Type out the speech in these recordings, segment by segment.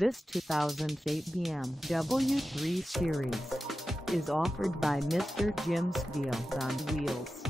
This 2008 BMW 3 Series is offered by Mr. Jim's Deals on Wheels.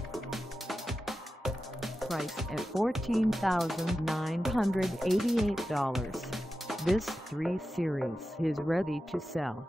Price at $14,988. This 3 Series is ready to sell.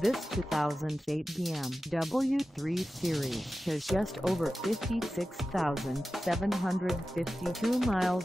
This 2008 BMW 3 Series has just over 56,752 miles.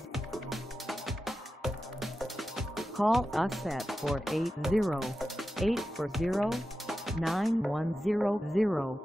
Call us at 480-840-9100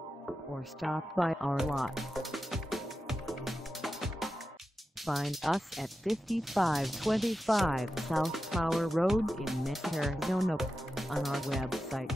or stop by our lot. Find us at 5525 South Power Road in Mesa, Arizona on our website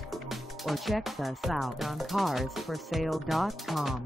or check us out on carsforsale.com.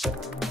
Thank